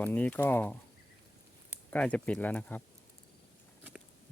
ส่วนนี้ก็ใกล้จะปิดแล้วนะครับ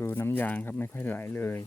ดูน้ำยางครับไม่ค่อยไหลเลย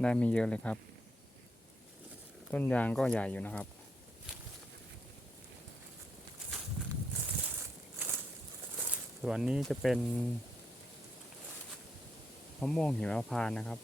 ได้ไม่เยอะเลยครับ ต้นยางก็ใหญ่อยู่นะครับ ส่วนนี้จะเป็นมะม่วงหิมพานต์นะครับ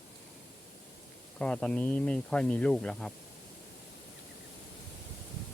ก็ตอนนี้ไม่ค่อยมีลูกแล้วครับ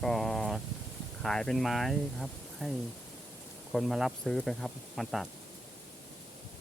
ก็ขายเป็นไม้ครับ ให้คนมารับซื้อไปครับมาตัด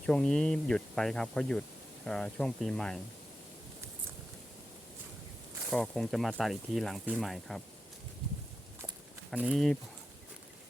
ช่วงนี้หยุดไปครับเขาหยุดช่วงปีใหม่ ก็คงจะมาตัดอีกทีหลังปีใหม่ครับ อันนี้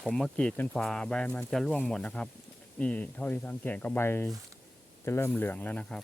ผมมากรีดจนฝาใบมันจะร่วงหมดนะครับ นี่เท่าที่สังเกตก็ใบจะเริ่มเหลืองแล้วนะครับ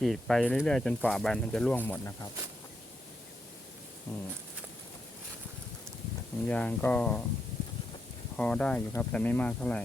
กรีดไปเรื่อยๆจนฝาใบมันจะร่วงหมดนะครับอืยางก็พอได้อยู่ครับ แต่ไม่มากเท่าไหร่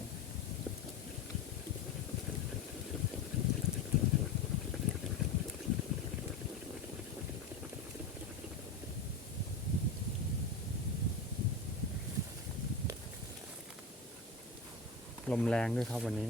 ลมแรงด้วยครับวันนี้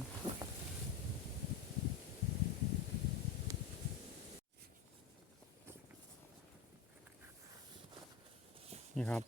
ครับ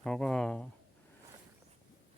เขาก็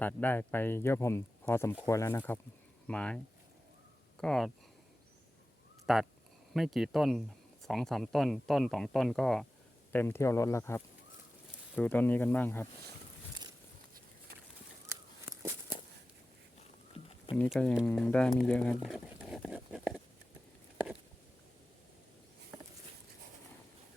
ตัดได้ไปเยอะผมพอสมควรแล้วนะครับ ไม้ ก็ตัดไม่กี่ต้นสองสามต้น ต้นสองต้นก็เต็มเที่ยวรถแล้วครับ ดูต้นนี้กันบ้างครับอันนี้ก็ยังได้ไม่เยอะครับ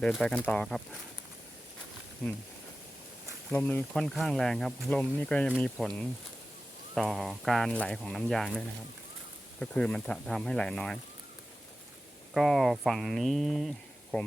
เดินไปกันต่อครับลมค่อนข้างแรงครับ ลมนี่ก็จะมีผลต่อการไหลของน้ำยางด้วยนะครับ ก็คือมันทำให้ไหลน้อย ก็ฝั่งนี้ผม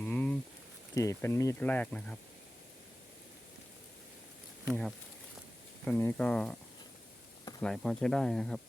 กรีดเป็นมีดแรกนะครับ นี่ครับ ตัวนี้ก็ไหลพอใช้ได้นะครับ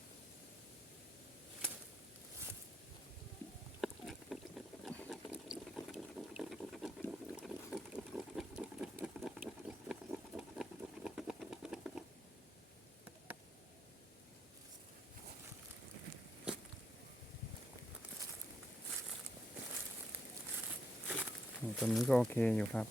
ตัวนี้ก็โอเคอยู่ครับ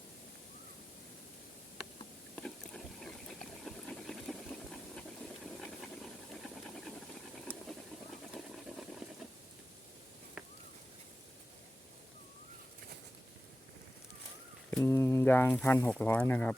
เป็นยางพันหกร้อยนะครับ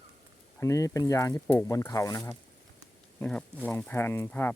อันนี้เป็นยางที่ปลูกบนเขานะครับ นี่ครับ ลองแผนภาพ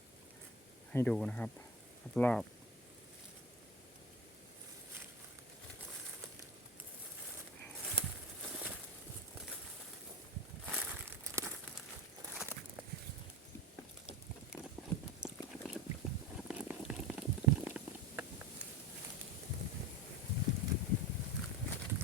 ให้ดูนะครับ รอบ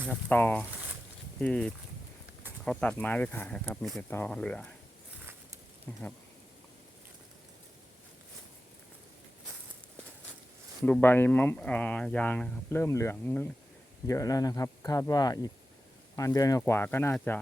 นะครับตอที่เขาตัดไม้ไปขายครับ มีแต่ตอเหลือนะครับ ดูใบมะอ่ายางนะครับ เริ่มเหลืองเยอะแล้วนะครับ คาดว่าอีกประมาณเดือนกว่าก็น่าจะ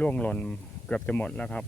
ร่วงหล่นเกือบจะหมดแล้วครับ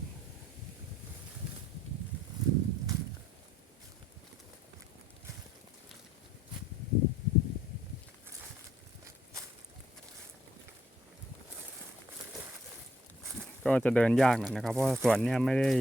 ก็จะเดินยากหน่อยนะครับ เพราะสวนเนี้ยไม่ได้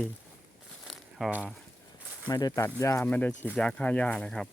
ไม่ได้ตัดหญ้าไม่ได้ฉีดยาฆ่าหญ้าเลยครับ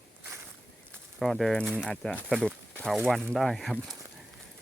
ก็เดินอาจจะสะดุดเถาวันได้ครับ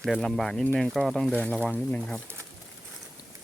เดินลำบากนิดนึงก็ต้องเดินระวังนิดนึงครับ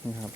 นี่ครับ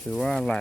ถือว่าไหล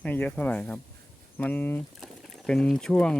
ไม่เยอะเท่าไหร่ครับ มัน เป็นช่วง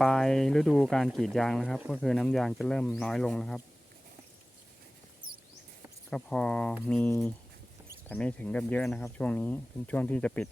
ปลายฤดูการกรีดยางนะครับ ก็คือน้ำยางจะเริ่มน้อยลงแล้วครับ ก็พอมีแต่ไม่ถึงกับเยอะนะครับ ช่วงนี้เป็นช่วงที่จะปิด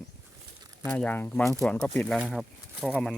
หน้ายางบางส่วนก็ปิดแล้วนะครับ เพราะว่ามัน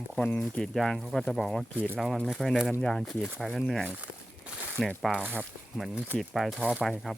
างคนกรีดยางเขาก็จะบอกว่ากรีดแล้วมันไม่ค่อยได้น้ำยางกรีดไปแล้วเหนื่อยเหนื่อยเปล่าครับ เหมือนกรีดไปท้อไปครับ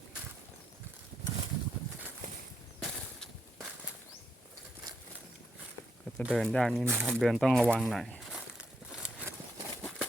จะเดินยากนิดนะครับ เดินต้องระวังหน่อย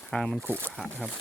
ทางมันขรุขระครับ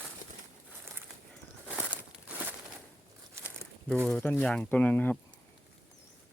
ดูต้นยางต้นนั้นนะครับ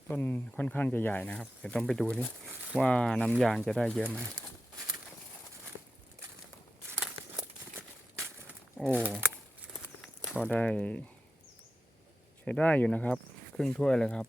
ต้นค่อนข้างจะใหญ่นะครับ เดี๋ยวต้องไปดูนี่ว่าน้ำยางจะได้เยอะไหมโอ้ก็ได้ ใช้ได้อยู่นะครับ ครึ่งถ้วยเลยครับ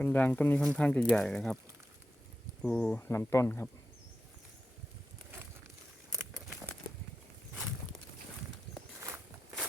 ต้นยางต้นนี้ค่อนข้างจะใหญ่เลยครับ ดูลำต้นครับ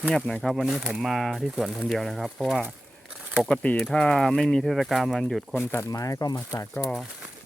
เงียบหน่อยครับ วันนี้ผมมาที่สวนคนเดียวเลยครับ เพราะว่าปกติถ้าไม่มีเทศกาลวันหยุดคนตัดไม้ก็มาตัดก็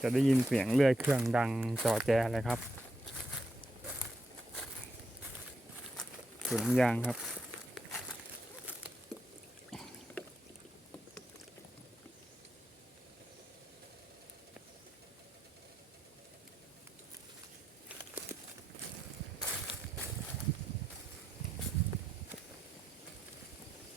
จะได้ยินเสียงเลื่อยเครื่องดังจอแจเลยครับสวนยางครับ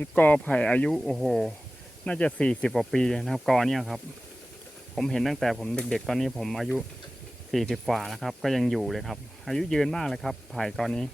นี่กอไผ่อายุโอ้โห น่าจะสี่สิบกว่าปีเลยนะครับกอเนี่ยครับ ผมเห็นตั้งแต่ผมเด็กๆ ตอนนี้ผมอายุสี่สิบกว่าแล้วครับ ก็ยังอยู่เลยครับ อายุยืนมากเลยครับ ไผ่กอนี้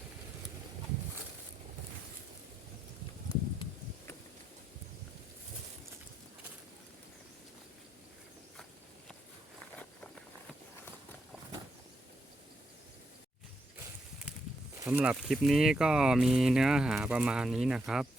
สำหรับคลิปนี้ก็มีเนื้อหาประมาณนี้นะครับ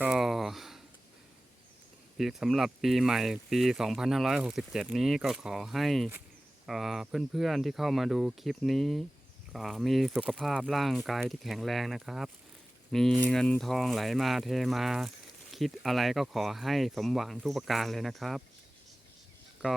ก็สำหรับปีใหม่ปี 2567 นี้ก็ขอให้เพื่อนๆที่เข้ามาดูคลิปนี้มีสุขภาพร่างกายที่แข็งแรงนะครับ มีเงินทองไหลมาเทมาคิดอะไรก็ขอให้สมหวังทุกประการเลยนะครับ ก็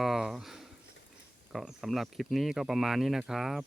ก็สำหรับคลิปนี้ก็ประมาณนี้นะครับ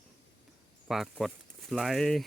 ฝากกดไลค์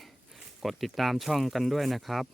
กดติดตามช่องกันด้วยนะครับ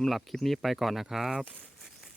สำหรับคลิปนี้ไปก่อนนะครับ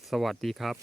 สวัสดีครับ